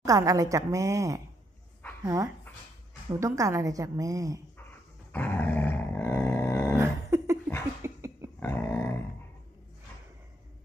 ต้องการอะไรจากแม่ ฮะ หนูต้องการอะไรจากแม่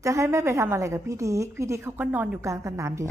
จะให้แม่ไปทำอะไรกับพี่ดิ๊กพี่ดิ๊กเขาก็นอนอยู่กลางสนามเฉย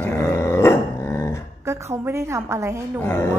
ๆ ก็เขาไม่ได้ทำอะไรให้หนูอ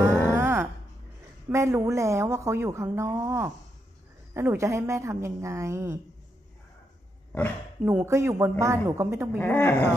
ะแม่รู้แล้วว่าเขาอยู่ข้างนอก แล้วหนูจะให้แม่ทำยังไง หนูก็อยู่บนบ้านหนูก็ไม่ต้องไปยุ่งกับเขา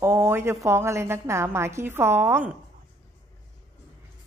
โอ้ยจะฟ้องอะไรนักหนาหมาขี้ฟ้อง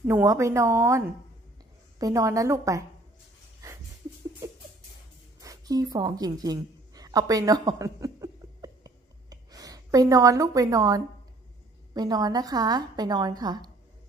หนูไปนอน ไปนอนนะลูกไป ขี้ฟ้องจริงๆ เอาไปนอน ไปนอนลูกไปนอน ไปนอนนะคะ ไปนอนค่ะ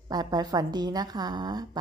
ไปไปฝันดีนะคะ ไป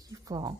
ขี้ฟ้อง